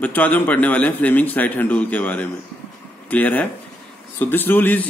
बच्चों आज हम पढ़ने वाले हैं फ्लेमिंग्स राइट हैंड रूल के बारे में। क्लियर है? So this rule is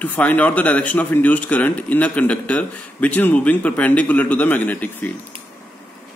to find out the direction of induced current in a conductor which is moving perpendicular to the magnetic field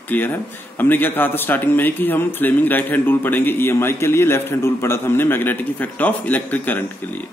clear है? हमने क्या कहा था स्टार्टिंग में कि हम फ्लेमिंग राइट हैंड रूल पढ़ेंगे ईएमआई के लिए लेफ़्ट हैंड रूल पढ़ा था हमने magnetic effect of electric current के लिए।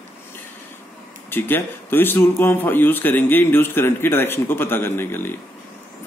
ठीक है? तो इस रूल को हम यूज़ करेंगे इंड्यूस्ड करंट की डायरेक्शन को पता करने के लिए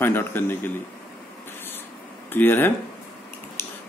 फाइंड आउट करने के लिए। क्लियर है?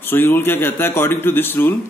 सो ये रूल क्या कहता है? According to this rule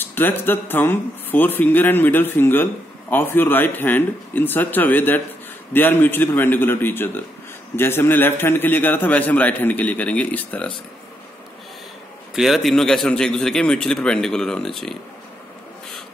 stretch the thumb forefinger and middle finger of your right hand in such a way that they are mutually perpendicular to each other जैसे हमने लेफ़्ट हैंड के लिए करा था, वैसे हम राइट हैंड के लिए करेंगे इस तरह से। क्लियर है? तीनों कैसे होने चाहिए? एक दूसरे के म्यूचुअली परपेंडिकुलर होने चाहिए।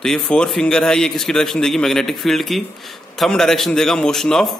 तो ये फोर फिंगर है, ये किसकी डायरेक्शन देगी? मैग्नेटिक फ़ील्ड की। थम डायरेक्शन देगा मोशन ऑफ़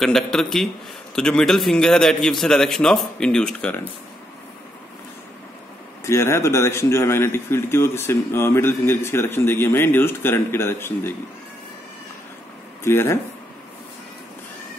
कंडक्टर की। तो जो मिडल फिंगर है that gives direction of induced current clear है? तो डायरेक्शन जो है मैग्नेटिक फ़ील्ड की, वो किससे मिडल फिंगर किसकी डायरेक्शन देगी? हमें इंड्यूस्ड करंट की डायरेक्शन देगी। क्लियर है?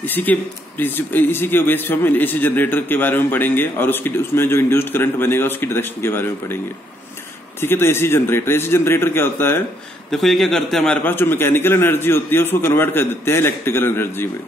इसी के इसी के बेस पे हम एसी जनरेटर के बारे में पढ़ेंगे और उसकी, उसमें जो इंड्यूस्ड करंट बनेगा, उसकी डायरेक्शन के बारे में पढ़ेंगे। ठीक है तो एसी जनरेटर एसी जनरेटर क्या होता है? देखो, ये क्या करते हैं हमारे पास? जो मैकेनिकल एनर्जी होती है, उसको कन्वर्ट कर देते हैं इलेक्ट्रिकल एनर्जी में।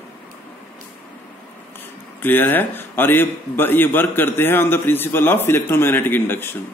क्लियर है और ये ये वर्क करते हैं on the principle of electromagnetic induction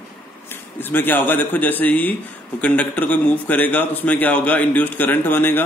इसमें क्या होगा? देखो, जैसे ही कंडक्टर कोई मूव करेगा तो उसमें क्या होगा? इंड्यूस्ड करंट बनेगा।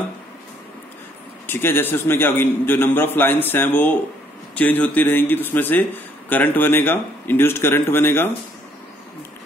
ठीक है? जैसे उसमें क्या होगी? जो नंबर ऑफ़ लाइन्स हैं, वो चेंज होती रहेंगी तो उसमें से करंट बनेगा इंड्यूस्ड करंट बनेगा।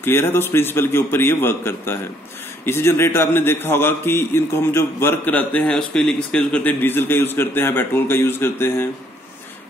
क्लियर है? तो उस प्रिंसिपल के ऊपर ये वर्क करता है। इसी जनरेटर आपने देखा होगा कि इनको हम जो वर्क कराते हैं, उसके लिए किसका यूज़ करते हैं? डीजल का यूज़ करते हैं पेट्रोल का यूज़ करते हैं।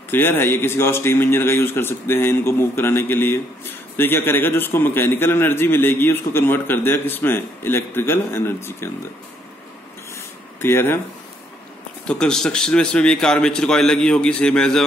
क्लियर है, ये किसी और स्टीम इंजन का यूज़ कर सकते हैं इनको मूव कराने के लिए। तो ये क्या करेगा, जो उसको मैकेनिकल एनर्जी मिलेगी, उसको कन्वर्ट कर देगा किसमें? इलेक्ट्रिकल एनर्जी के अंदर। क्लियर है? तो कंस्ट्रक्शन में इसमें भी एक आर्मेचर कॉयल लगी होगी same as a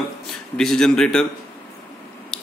DC generator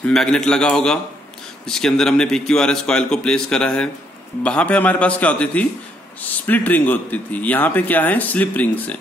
magnet लगा होगा, जिसके अंदर हमने पीक्यू आर एस कॉयल को प्लेस करा है। वहाँ पे हमारे पास क्या होती थी? स्प्लिट रिंग होती थी। यहाँ पे क्या है? स्लिप रिंग्स हैं।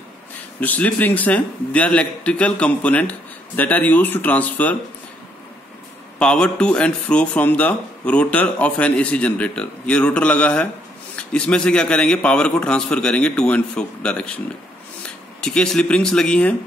जो स्लिप रिंग्स हैं they are electrical component that are use to transfer power to and fro from the rotor of an AC generator ये रोटर लगा है। इसमें से क्या करेंगे? पावर को ट्रांसफ़र करेंगे टू एंड फ्रो डायरेक्शन में। ठीक है स्लिप रिंग्स लगी हैं।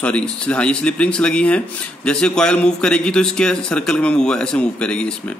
सॉरी हाँ ये स्लिप रिंग्स लगी हैं। जैसे कॉयल मूव करेगी तो इसके सर्कल में मूव ऐसे मूव करेगी इसमें।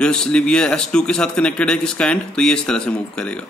जो स्लिप ये एस टू के साथ कनेक्टेड है किसका एंड तो ये इस तरह से मूव करेगा।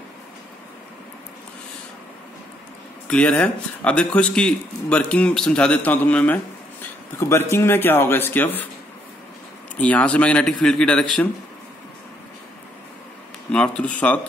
क्लियर है? अब देखो इसकी वर्किंग समझा देता हूँ तुम्हें मैं। देखो वर्किंग में क्या होगा इसके अब? यहाँ से मैग्नेटिक फ़ील्ड की डायरेक्शन नॉर्थ टू साउथ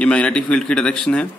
ये मैग्नेटिक फ़ील्ड की डायरेक्शन है।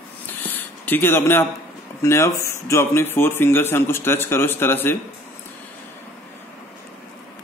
ठीक है तो अपने आप अपने आप जो अपने फोर फिंगर्स है, उनको स्ट्रेच करो इस तरह से।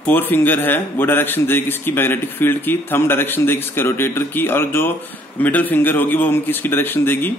फोर फिंगर है, वो डायरेक्शन देगी इसकी मैग्नेटिक फ़ील्ड की थम डायरेक्शन देगी इसके रोटेटर की, और जो मिडल फिंगर होगी, वो हम किसकी डायरेक्शन देगी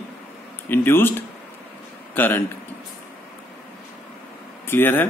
इंड्यूस्ड करंट क्लियर है।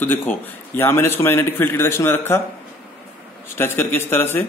तो देखो, यहाँ मैंने इसको मैग्नेटिक फ़ील्ड की डायरेक्शन में रखा। स्ट्रेच करके इस तरह से।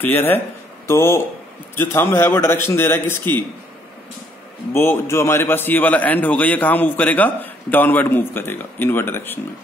क्लियर है। तो जो थंब है, वो डायरेक्शन दे रहा है किसकी? वो जो हमारे पास ये वाला एंड होगा ये कहा मूव करेगा? डाउनवर्ड मूव करेगा इनवर्ड डायरेक्शन में।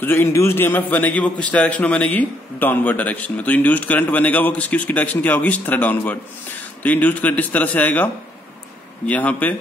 तो जो इंड्यूस्ड ईएमएफ बनेगी, वो किस डायरेक्शन में बनेगी? डाउनवर्ड डायरेक्शन में। तो इंड्यूस्ड करंट बनेगा, वो किसकी, उसकी डायरेक्शन क्या होगी? इस तरह डाउनवर्ड तो इंड्यूस्ड करंट इस तरह से आएगा। यहाँ पे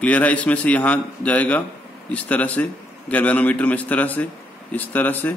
क्लियर है इसमें से यहाँ जाएगा, इस तरह से गैल्वेनोमीटर में इस तरह से, इस तरह से,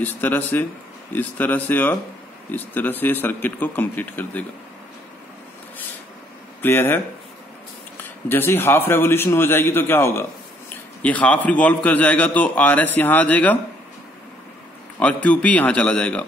इस तरह से, इस तरह से और इस तरह से सर्किट को कंप्लीट कर देगा। क्लियर है? जैसे ही हाफ़ रेवोल्यूशन हो जाएगी तो क्या होगा? ये हाफ़ रिवॉल्व कर जाएगा तो आर एस यहाँ आ जाएगा और क्यूपी यहाँ चला जाएगा।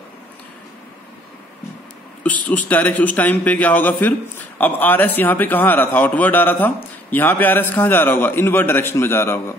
उस डायरेक्शन उस टाइम पे क्या होगा फिर? अब आर एस यहाँ पे कहा आ रहा था? आउटवर्ड आ रहा था। यहाँ पे आर एस कहाँ जा रहा होगा? इनवर्ड डायरेक्शन में जा रहा होगा।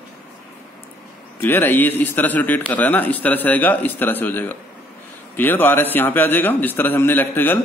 क्लियर है? ये इस तरह से रोटेट कर रहा है ना? इस तरह से आएगा, इस तरह से हो जाएगा। क्लियर तो आर एस यहाँ पे आ जाएगा। जिस तरह से हमने इलेक्ट्रिकल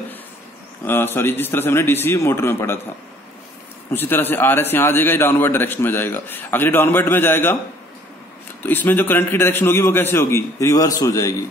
सॉरी जिस तरह से हमने डीसी मोटर में पढ़ा था। उसी तरह से आर एस यहाँ आ जाएगा डाउनवर्ड डायरेक्शन में जाएगा। अगर डाउनवर्ड में जाएगा तो इसमें जो करंट की डायरेक्शन होगी, वो कैसे होगी? रिवर्स हो जाएगी।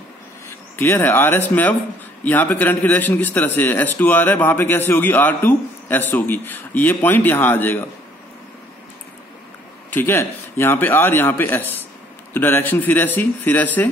क्लियर है? आर एस में अब यहाँ पे करंट की डायरेक्शन किस तरह से है? एस टू आर है, वहाँ पे कैसे होगी? आर टू एस होगी। ये पॉइंट यहाँ आ जाएगा। ठीक है? यहाँ पे आर यहाँ पे एस तो डायरेक्शन फिर ऐसी, फिर ऐसे।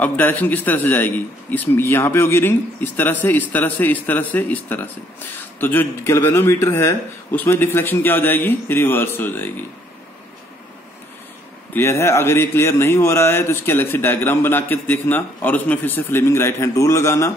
अब डायरेक्शन किस तरह से जाएगी? इस, यहाँ पे होगी रिंग इस तरह से, इस तरह से, इस तरह से, इस तरह से। तो जो गैल्वेनोमीटर है, उसमें डिफ्लेक्शन क्या हो जाएगी? रिवर्स हो जाएगी। क्लियर है? अगर ये क्लियर नहीं हो रहा है तो इसके अलग से डायग्राम बना के देखना और उसमें फिर से फ्लेमिंग राइट हैंड रूल लगाना।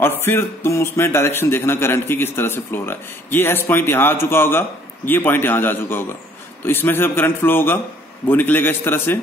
और फिर तुम उसमें डायरेक्शन देखना करंट की किस तरह से फ्लो हो रहा है। ये एस पॉइंट यहाँ आ चुका होगा, ये पॉइंट यहाँ जा चुका होगा। तो इसमें से अब करंट फ्लो होगा, वो निकलेगा इस तरह से।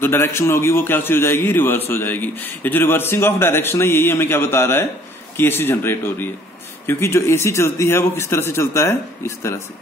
तो डायरेक्शन होगी, वो क्या हो जाएगी? रिवर्स हो जाएगी। ये जो रिवर्सिंग ऑफ़ डायरेक्शन है, यही हमें क्या बता रहा है कि एसी जनरेट हो रही है। क्योंकि जो एसी चलती है, वो किस तरह से चलता है? इस तरह से।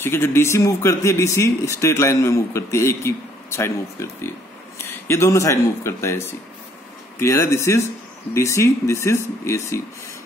ठीक है, जो डीसी मूव करती है डीसी स्ट्रेट लाइन में मूव करती है एक ही साइड मूव करती है। ये दोनों साइड मूव करता है एसी क्लियर है? This is DC this is AC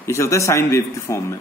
ये चलता है साइन वेव की फॉर्म में।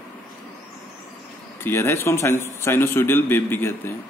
क्लियर है? इसको हम साइनोसोडियल वेव भी कहते हैं।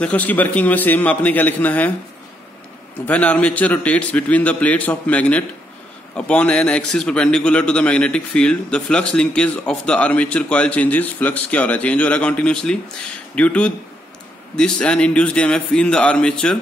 देखो, इसकी वर्किंग में सेम आपने क्या लिखना है? When armature rotates between the plates of magnet upon an axis perpendicular to the magnetic field the flux linkage of the armature coil changes flux क्या हो रहा है? चेंज हो रहा है continuously due to this an induced EMF in the armature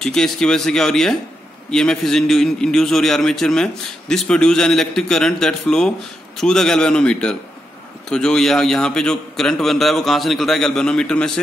ठीक है, इसकी वजह से क्या हो रही है? ईएमएफ इज़ इंड्यूस हो रही है आर्मेचर में। This produce an electric current that flow through the galvanometer तो जो यहाँ यहाँ पे जो करंट बन रहा है, वो कहाँ से निकल रहा है? गैल्वेनोमीटर में से।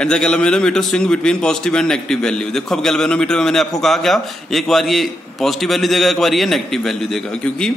And the galvanometer swing between positive and negative value देखो अब गैल्वेनोमीटर में मैंने आपको कहा क्या? एक बार ये पॉजिटिव वैल्यू देगा, एक बार ये नेगेटिव वैल्यू देगा, क्योंकि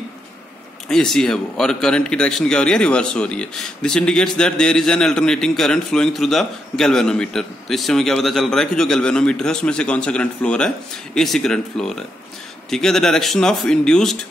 एसी है वो। और करंट की डायरेक्शन क्या हो रही है? रिवर्स हो रही है। This indicates that there is an alternating current flowing through the galvanometer तो इससे हमें क्या पता चल रहा है कि जो गैल्वेनोमीटर है, उसमें से कौन सा करंट फ्लो हो रहा है? एसी करंट फ्लो हो रहा है। ठीक है? The direction of induced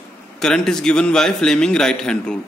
current is given by Fleming right hand rule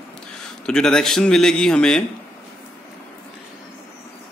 तो जो डायरेक्शन मिलेगी हमें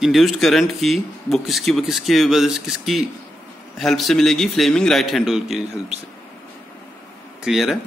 इंड्यूस्ड करंट की, वो किसकी वो किसकी किसकी हेल्प से मिलेगी? फ्लेमिंग राइट हैंड रूल की हेल्प से। क्लियर है?